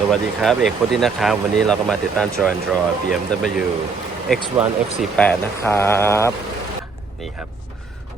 สวัสดีครับ เอกโคตินะครับ วันนี้เราก็มาติดตั้งจอยน์ดรอ BMW X1 X48 นะครับ นี่ครับ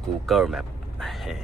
Google Map นะฮะ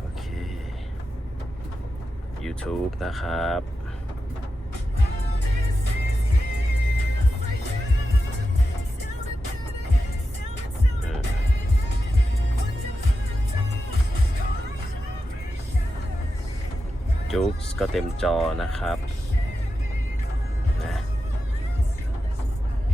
โอเค YouTube นะครับ จุกก็เต็มจอนะครับนะ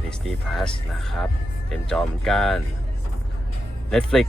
Disney Plus นะครับ เต็มจอเหมือนกัน Netflix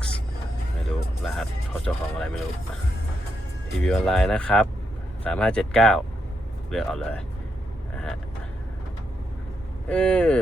ไม่รู้ รหัสเขาเจ้าของอะไรไม่รู้ ทีวีออนไลน์นะครับ 3579 เลือกเอาเลยนะฮะเออ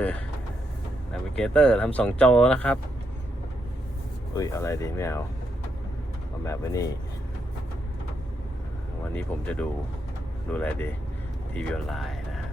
Navigator ทำสองจอนะครับ อุ้ยอาอะไรดีไม่เอาเอาแบบไว้นี่ วันนี้ผมจะดูดูอะไรดีทีวีออนไลน์นะฮะ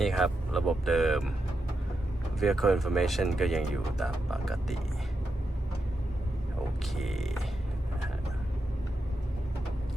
นี่ครับระบบเดิม Vehicle Information ก็ยังอยู่ตามปกติ โอเค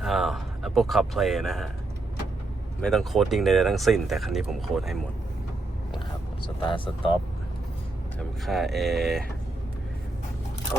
อ้าว Apple CarPlay นะฮะ ไม่ต้องโคดดิ้งใดๆทั้งสิ้น แต่คันนี้ผมโคดให้หมดนะครับ Start Stop ทำค่า Air ฟ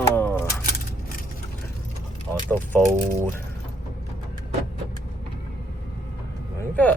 ลดมันก็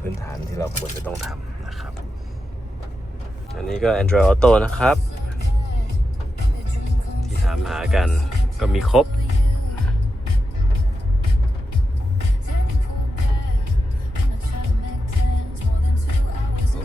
พื้นฐานที่เราควรจะต้องทำนะครับ อันนี้ก็ Android Auto นะครับ ที่ถามหากันก็มีครบ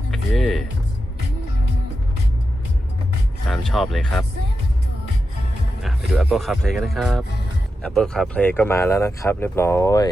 โอเคตามชอบเลยครับ ดู Apple CarPlay กันนะครับ Apple CarPlay ก็มาแล้วนะครับ เรียบร้อย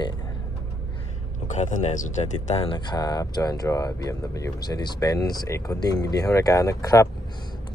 ลูกค้าท่านไหนสนใจติดตั้งนะครับจอ Android BMW Mercedes-Benz เอกโคดิ้งยินดีให้บริการนะครับ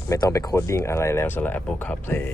ไม่ต้องไปโคดดิ้งอะไรแล้วสำหรับ Apple CarPlay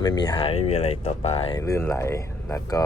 ไม่มีหาย ไม่มีอะไรต่อไปลื่นไหล แล้วก็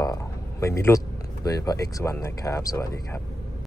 ไม่มีหลุดโดยเฉพาะ X1 นะครับ สวัสดีครับ